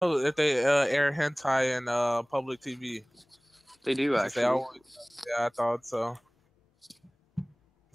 Oh, if they uh, air hentai in uh, public TV. They do actually. They always, yeah, I thought so.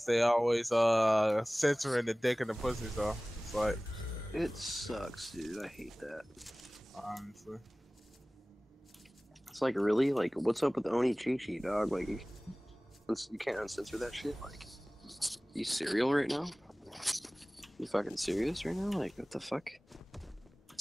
They always uh censoring the dick and the pussy, so it's like It sucks, dude. I hate that. honestly. It's like really like what's up with Oni Chi Chi, dog? Like you, you can't uncensor that shit. Like you serial right now? You fucking serious right now? Like what the fuck?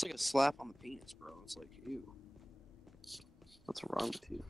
It's like a slap on the penis, bro. It's like ew. What's wrong with you?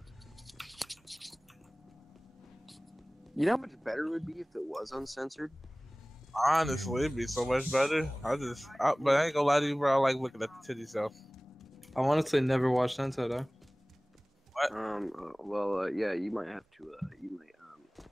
You know how much better it would be if it was uncensored? Honestly, it'd be so much better. I just, I, but I ain't gonna lie to you, bro. I like looking at the titty stuff. I honestly never watched Sentai though. Um. Uh, well, uh, yeah. You might have to. Uh, you might. Um.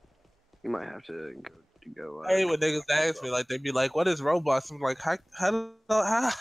You might have to go to go. Uh, I hate when niggas ask me like they'd be like, "What is Roblox?" I'm like, "How how how, how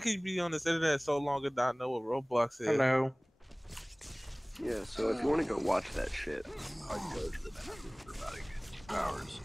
can you be on this internet so long and not know what Roblox is?" Hello. Yeah. So if you want to go watch that shit, I'd go to the bathroom for about a good two hours.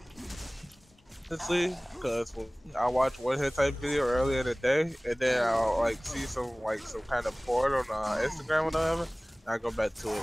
honestly, because I watched one hit type video earlier in the day, and then I'll like see some like some kind of porn on uh, Instagram or whatever, and I go back to it,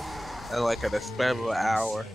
and like in a span of an hour.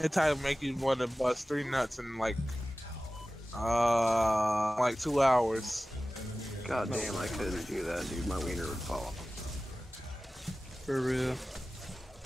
Hit type make you want to bust three nuts in like uh like two hours. God damn, I couldn't do that, dude. My wiener would fall. For real.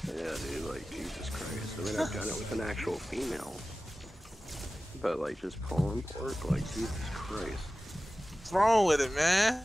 Yeah, dude. Like Jesus Christ. I mean, I've done it with an actual female, but like just pulling pork, like Jesus Christ. What's wrong with it, man?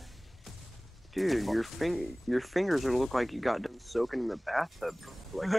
Dude, your fing your fingers are gonna look like you got done soaking in the bathtub. Like,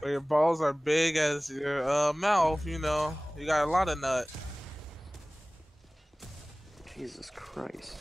When your balls are big as your uh, mouth, you know, you got a lot of nut. Jesus Christ.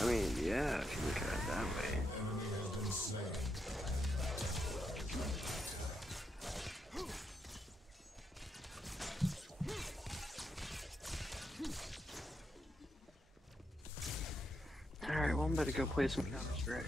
I mean, yeah, if you look at it that way. Alright, well, I'm about to go play some Counter Strike.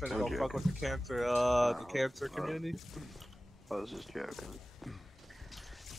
Finna I'm go fuck with the cancer, uh, the cancer community. I was just joking.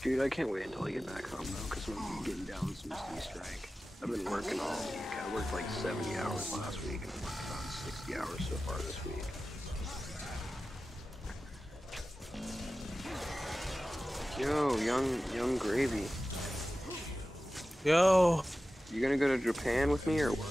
Dude, I can't wait until I get back home though, because I'm getting down some C strike. I've been working all week. I worked like 70 hours last week, and I've worked about 60 hours so far this week. Yo, young, young gravy. Yo, You gonna go to Japan with me or what?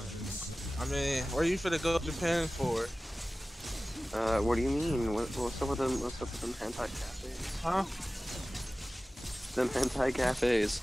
I mean, where are you finna go to Japan for? Uh, what do you mean? What, what's up with them? What's up with them hentai cafes? Huh? Them hentai cafes.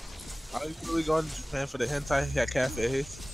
Are you really going to Japan for the hentai cafes?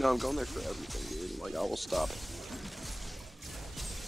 No, I'm going there for everything, dude. Like, I will stop.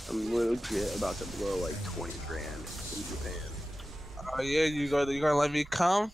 I'm legit about to blow like 20 grand in Japan. Oh yeah, you go. You gonna let me come?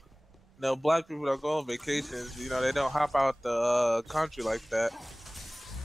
No, black people don't go on vacations. You know, they don't hop out the uh, country like that.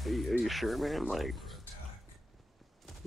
Are you, are you sure, man? Like,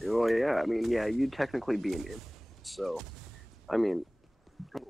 well, yeah. I mean, yeah, you'd technically be an in. So, I mean,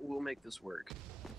we'll make this work.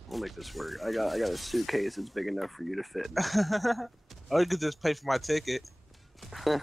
We'll make this work. I got, I got a suitcase that's big enough for you to fit. in. or you could just pay for my ticket. I'm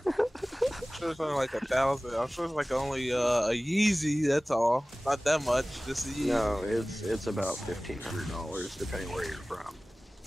sure it's only like a thousand. I'm sure it's like only uh, a Yeezy. That's all. Not that much. Just a Yeezy. no, it's it's about fifteen hundred dollars depending where you're from.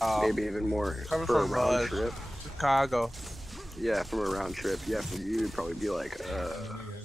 Um, Maybe even more for a round uh, trip. Chicago. Yeah, from a round trip. Yeah, for you it'd probably be like uh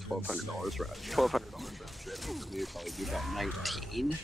twelve hundred dollars round twelve hundred dollars round trip. For me it'd probably be about nineteen.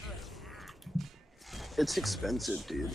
It's expensive, dude.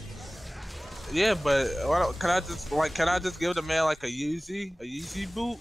Yeah, but why don't, can I just like can I just give the man like a Yeezy, a Yeezy boot,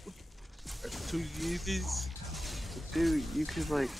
two Yeezys? Dude, you could like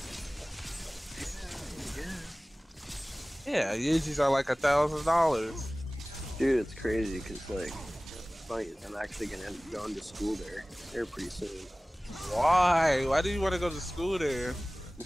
Yeah, Yeezys are like a thousand dollars. dude, it's crazy because like funny, I'm actually gonna end up going to school there there pretty soon. Why? Why do you want to go to school there?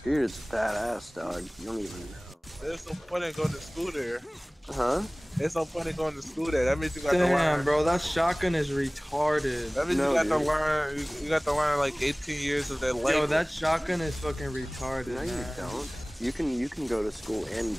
Dude, it's badass, dog. You don't even know. There's no point in going to school there. Huh? There's no point in going to school there. That means you got to Damn, learn. bro, that shotgun is retarded. That means No, you got to dude. learn. You, you got to learn like 18 years of that Yo, language. that shotgun is fucking retarded. No, you don't. You can you can go to school and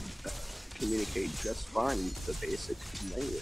communicate just fine the basic language.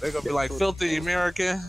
They're gonna be like filthy American.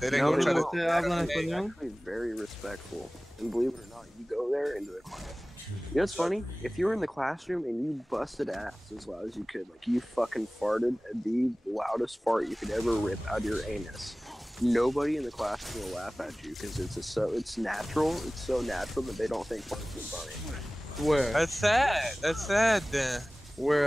They ain't No, gonna they try won't. to. Te hablan actually very respectful. and believe it or not, you go there into the class. You know what's funny? If you were in the classroom and you busted ass as loud as you could, like you fucking farted the loudest fart you could ever rip out of your anus, nobody in the classroom will laugh at you because it's a so it's natural. It's so natural that they don't think farts are funny. Where? That's sad. That's sad then. Where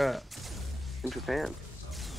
at? In Japan,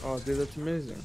Oh, dude, that's amazing.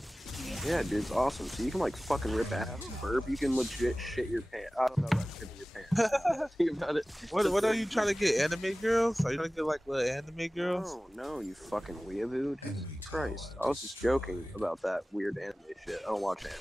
Yeah, dude, it's awesome. So you can like fucking rip ass, burp. You can legit shit your pants. I don't know about shitting your pants. Think about it. What what are you trying to get? Anime girls? Are you trying to get like little anime girls? No, no, you fucking weeaboo. Jesus Christ. I was just joking about that weird anime shit. I don't watch anime.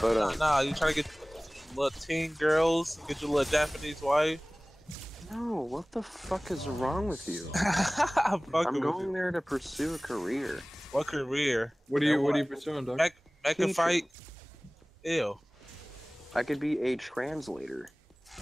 But, Nah, um, nah, you trying to get little teen girls? Get your little Japanese wife? no, what the fuck is wrong with you? I'm going there to pursue a career. What career? What are you? What are you pursuing, dog? Make make a fight. Ew. I could be a translator.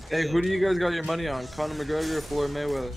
Hey, who do you guys got your money on? Conor McGregor or Floyd Mayweather?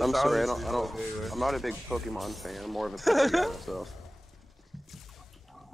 I'm sorry, I don't, I don't, Floyd I'm not a big Pokemon fan. I'm more of a Pokemon guy myself.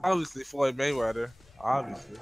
Obviously Floyd Mayweather. Obviously.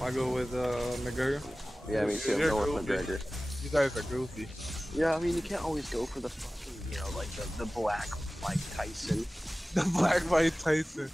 I go with uh, McGregor. Yeah, me too. I'm going with. McGregor. You guys are goofy. Yeah, I mean, you can't always go for the fucking, you know, like the, the black Mike Tyson. The Black White Tyson.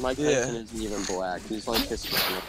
Mike Yeah. Tyson isn't even black. He's like Hispanic.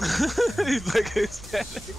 He's like Hispanic.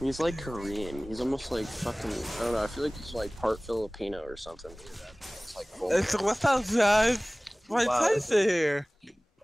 He's like Korean. He's almost like fucking. I don't know. I feel like he's like part Filipino or something. Uh, it's like full. It's, what's up, guys? Mike Wow. Tyson here.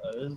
That is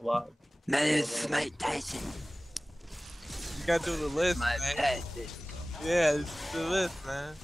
a lot. My name's Mike Tyson. You gotta do the list, My man. Tyson. Yeah, do the list, man.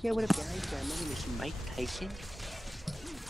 Yeah, what up, guys? Uh, my name is Mike Tyson.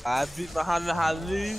I beat Muhammad Ali.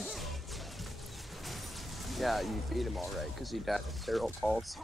Yeah, you beat him all right because he died of cerebral palsy.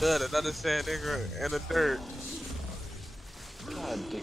Good, another sad nigga in the dirt. God damn.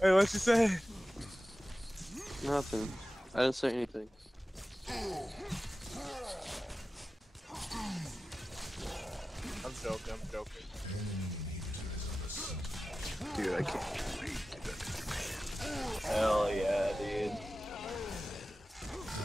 Hey, what you say? Nothing. I didn't say anything. I'm joking, I'm joking. Dude, I can't. Hell yeah, dude.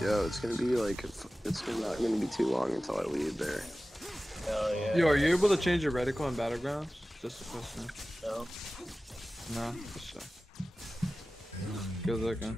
Yo, it's gonna be like. It's not gonna be too long until I leave there. Hell yeah. Yo, are you able to change your reticle in Battlegrounds? Just a question. No. No. Just check. Good looking.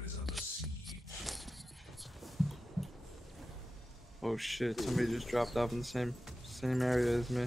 Oh shit! Somebody just dropped off in the same same area as me.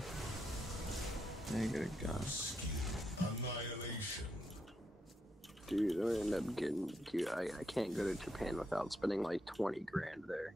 Now you got a gun. Dude, gonna end up getting. I, I can't go to Japan without spending like 20 grand there.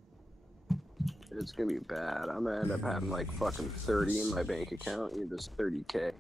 It's gonna be bad. I'm gonna end up having like fucking 30 in my bank account and just 30k.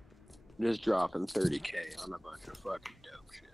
Just dropping 30k on a bunch of fucking dope shit.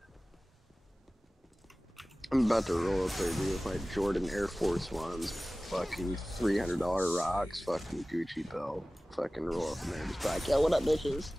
I'm about to roll up there, dude, with my Jordan Air Force Ones, fucking $300 rocks, fucking Gucci belt, fucking roll up in there, just like, yo, what up, bitches?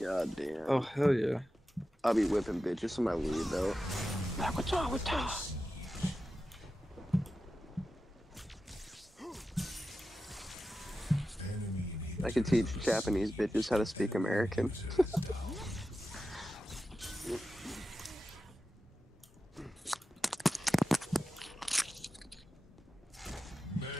God damn. Oh hell yeah! I'll be whipping bitches in my weed though. Like, what's up, what's up? I could teach Japanese bitches how to speak American.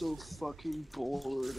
so fucking bored.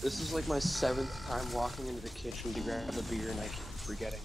This is like my seventh time walking into the kitchen to grab a beer and I keep forgetting.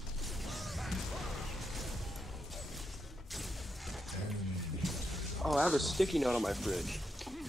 Oh, I have a sticky note on my fridge.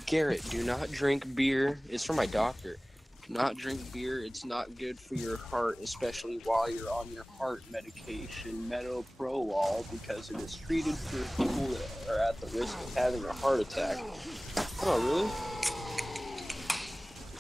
Garrett, do not drink beer. It's from my doctor. Do not drink beer. It's not good for your heart, especially while you're on your heart medication, metoprolol, because it is treated for people that are at the risk of having a heart attack. Oh, really?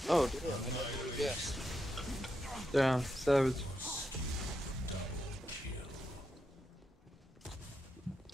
Oh, damn. I never. Damn, savage.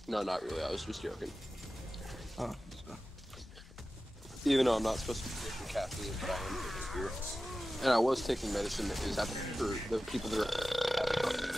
No, not really. I was just joking. Oh, so. Even though I'm not supposed to be drinking caffeine, but I am drinking beer. And I was taking medicine that is happening for the people that are.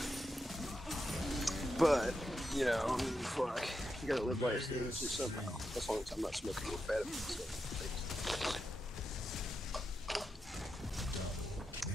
But, you know, I mean, fuck. You gotta live by your somehow. As long as I'm not smoking with bad so.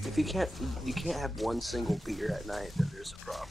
If you can't, you can't have one single beer at night, then there's a problem.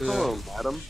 Yeah. Hello, madam.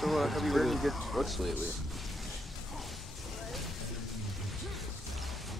So, uh, have you read any good books lately?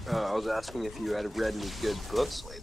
Uh, I was asking if you had read any good books lately.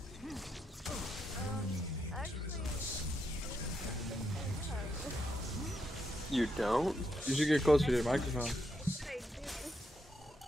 You don't? You should get closer to your microphone. I do.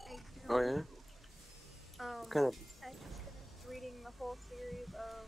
I do. Oh yeah. Um, kind of? I just finished reading the whole series of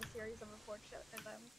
the series of unfortunate events.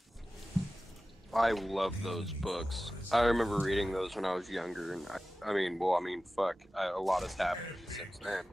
I love those books. I remember reading those when I was younger, and I, I mean, well, I mean, fuck, I, a lot has happened since then.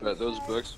But those books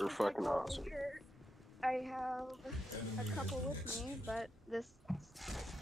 are fucking awesome. Here, I have a couple with me, but this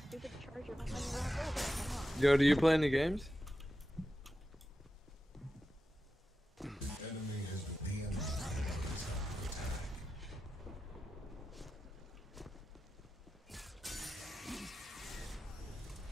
stupid charger won't let me hold it. Come on. Yo, do you play any games? Enemy the enemy.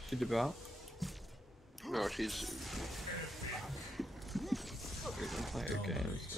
She devout? No, she's. We can play games.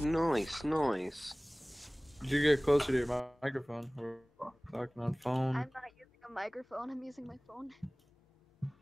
Nice, nice. Did you get closer to your microphone. We're talking on phone. I'm not using a microphone. I'm using my phone.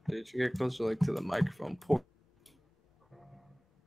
Did you get closer, like to the microphone port.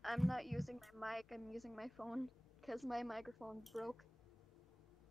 I'm not using my mic. I'm using my phone because my microphone broke.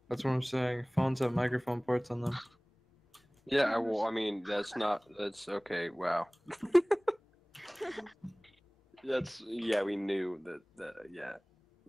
That's what I'm saying. Phones have microphone ports on them. Yeah, I- well, I mean, that's not. That's okay. Wow. that's yeah. We knew that. That yeah.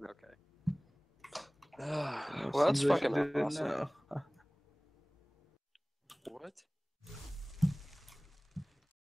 Okay. Oh, well, that's fucking awesome. What?